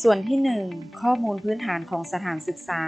ส่วนที่ 1 ข้อมูลพื้นฐานของสถานศึกษา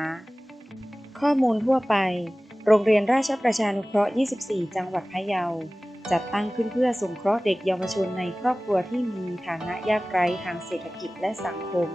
ข้อมูลทั่วไป โรงเรียนราชประชานุเคราะห์ 24 จังหวัดพะเยา จัดตั้งขึ้นเพื่อสงเคราะห์เด็กเยาวชนในครอบครัวที่มีฐานะยากไร้ทางเศรษฐกิจและสังคม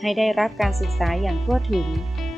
ให้ได้รับการศึกษาอย่างทั่วถึง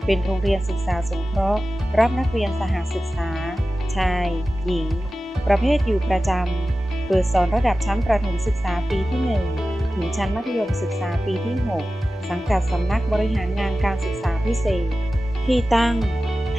เป็นโรงเรียนศึกษาสงเคราะห์ รับนักเรียนสหศึกษา ชาย หญิง ประเภทอยู่ประจำเปิดสอนระดับชั้นประถมศึกษาปีที่ 1 ถึงชั้นมัธยมศึกษาปีที่ 6 สังกัดสำนักบริหารงานการศึกษาพิเศษ ที่ตั้ง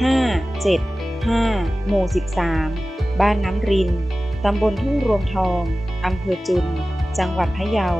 5 7 5 หมู่ 13 บ้านน้ำริน ตำบลทุ่งรวมทอง อำเภอจุน จังหวัดพะเยา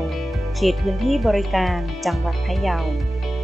เขตพื้นที่บริการ จังหวัดพะเยา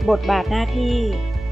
บทบาทหน้าที่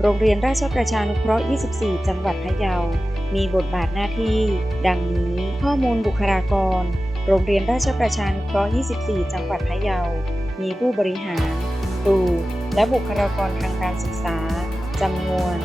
โรงเรียนราชประชานุเคราะห์ 24 จังหวัดพะเยา มีบทบาทหน้าที่ ดังนี้ ข้อมูลบุคลากร โรงเรียนราชประชานุเคราะห์ 24 จังหวัดพะเยา มีผู้บริหาร ครู และบุคลากรทางการศึกษา จำนวน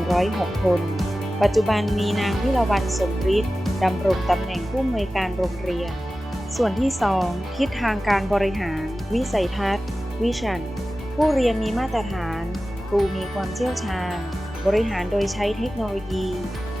106 คน ปัจจุบันมีนางวิลวันสมฤทธิ์ดำรงตำแหน่งผู้อำนวยการโรงเรียน ส่วนที่ 2 ทิศทางการบริหาร วิสัยทัศน์ วิชัน ผู้เรียนมีมาตรฐาน ครูมีความเชี่ยวชาญ บริหารโดยใช้เทคโนโลยี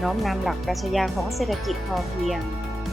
น้อมนำหลักปรัชญาของเศรษฐกิจพอเพียง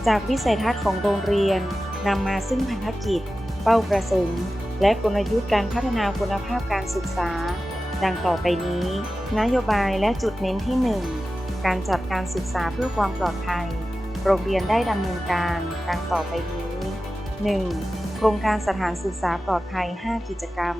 จากวิสัยทัศน์ของโรงเรียนนำมาซึ่งพันธกิจ เป้าประสงค์ และกลยุทธ์การพัฒนาคุณภาพการศึกษา ดังต่อไปนี้ นโยบายและจุดเน้นที่ 1 การจัดการศึกษาเพื่อความปลอดภัย โรงเรียนได้ดำเนินการ ดังต่อไปนี้ 1. โครงการสถานศึกษาปลอดภัย 5 กิจกรรม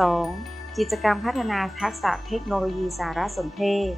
2. กิจกรรมพัฒนาทักษะเทคโนโลยีสารสนเทศ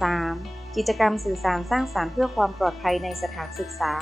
3. กิจกรรมสื่อสารสร้างสารรค์เพื่อความปลอดภัยในสถานศึกษา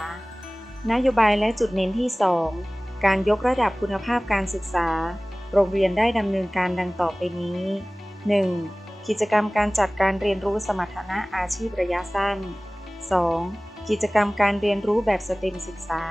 นโยบายและจุดเน้นที่ 2 การยกระดับคุณภาพการศึกษา โรงเรียนได้ดำเนินการดังต่อไปนี้ 1. กิจกรรมการจัดการเรียนรู้สมรรถนะอาชีพระยะสั้น 2. กิจกรรมการเรียนรู้แบบสเต็มศึกษา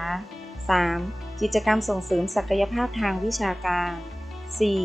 3. กิจกรรมส่งเสริมศักยภาพทางวิชาการ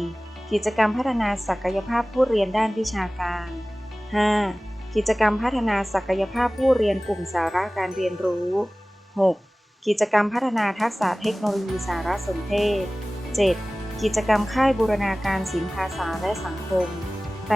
4. กิจกรรมพัฒนาศักยภาพผู้เรียนด้านวิชาการ 5. กิจกรรมพัฒนาศักยภาพผู้เรียนกลุ่มสาระการเรียนรู้ 6. กิจกรรมพัฒนาทักษะเทคโนโลยีสารสนเทศ 7. กิจกรรมค่ายบูรณาการศิลปภาษาและสังคม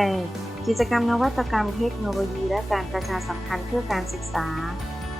8. กิจกรรมนวัตกรรมเทคโนโลยีและการประชาสัมพันธ์เพื่อการศึกษา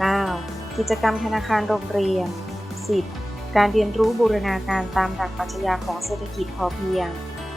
9. กิจกรรมธนาคารโรงเรียน 10. การเรียนรู้บูรณาการตามหลักปรัชญาของเศรษฐกิจพอเพียง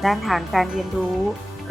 ด้านฐานการเรียนรู้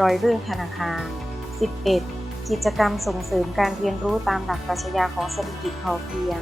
รอยเรื่องธนาคาร 11. กิจกรรมส่งเสริมการเรียนรู้ตามหลักปรัชญาของเศรษฐกิจพอเพียง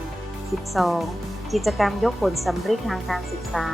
12. กิจกรรมยกผลสำเร็จทางการศึกษา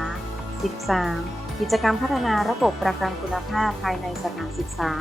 13. กิจกรรมพัฒนาระบบประกันคุณภาพภายในสถานศึกษา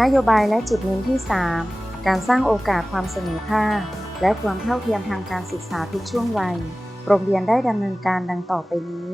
นโยบายและจุดเน้นที่ 3 การสร้างโอกาสความเสมอภาคและความเท่าเทียมทางการศึกษาทุกช่วงวัย โรงเรียนได้ดำเนินการดังต่อไปนี้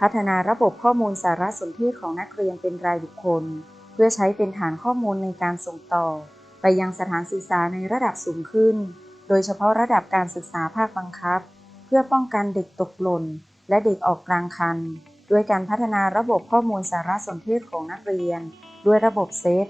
พัฒนาระบบข้อมูลสารสนเทศของนักเรียนเป็นรายบุคคล เพื่อใช้เป็นฐานข้อมูลในการส่งต่อ ไปยังสถานศึกษาในระดับสูงขึ้น โดยเฉพาะระดับการศึกษาภาคบังคับ เพื่อป้องกันเด็กตกหล่น และเด็กออกกลางคัน ด้วยการพัฒนาระบบข้อมูลสารสนเทศของนักเรียน ด้วยระบบเซต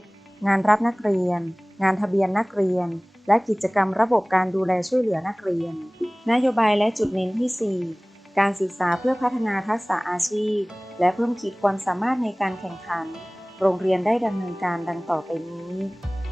งานรับนักเรียน งานทะเบียนนักเรียน และกิจกรรมระบบการดูแลช่วยเหลือนักเรียน นโยบายและจุดเน้นที่ 4 การศึกษาเพื่อพัฒนาทักษะอาชีพ และเพิ่มขีดความสามารถในการแข่งขัน โรงเรียนได้ดำเนินการดังต่อไปนี้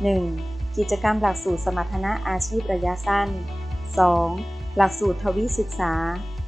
1. กิจกรรมหลักสูตรสมรรถนะอาชีพระยะสั้น 2. หลักสูตรทวิศึกษา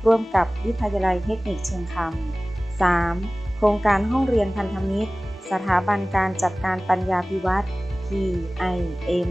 ร่วมกับวิทยาลัยเทคนิคเชียงคำ 3. โครงการห้องเรียนพันธมิตร สถาบันการจัดการปัญญาพิวัตร PIM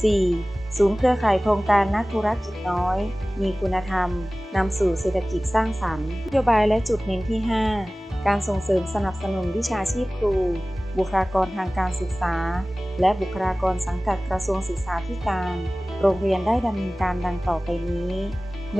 4. ศูนย์เครือข่ายโครงการนักธุรกิจน้อย มีคุณธรรม นำสู่เศรษฐกิจสร้างสรรค์นโยบายและจุดเน้นที่ 5 การส่งเสริมสนับสนุนวิชาชีพครู บุคลากรทางการศึกษา และบุคลากรสังกัดกระทรวงศึกษาธิการ โรงเรียนได้ดำเนินการดังต่อไปนี้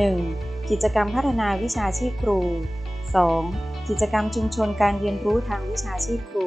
1. กิจกรรมพัฒนาวิชาชีพครู 2. กิจกรรมชุมชนการเรียนรู้ทางวิชาชีพครู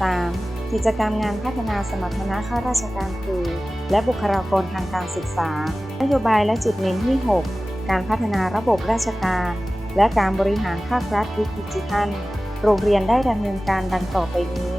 3. กิจกรรมงานพัฒนาสมรรถนะข้าราชการครู และบุคลากรทางการศึกษา นโยบายและจุดเน้นที่ 6 การพัฒนาระบบราชการ และการบริหารภาครัฐยุคดิจิทัล โรงเรียนได้ดำเนินการดังต่อไปนี้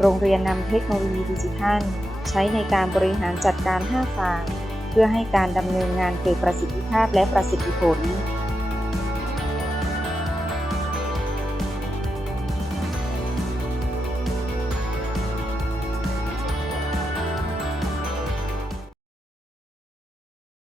โรงเรียนนำเทคโนโลยีดิจิทัล ใช้ในการบริหารจัดการ5ฝ่ายเพื่อให้การดำเนินงานเกิดประสิทธิภาพและประสิทธิผล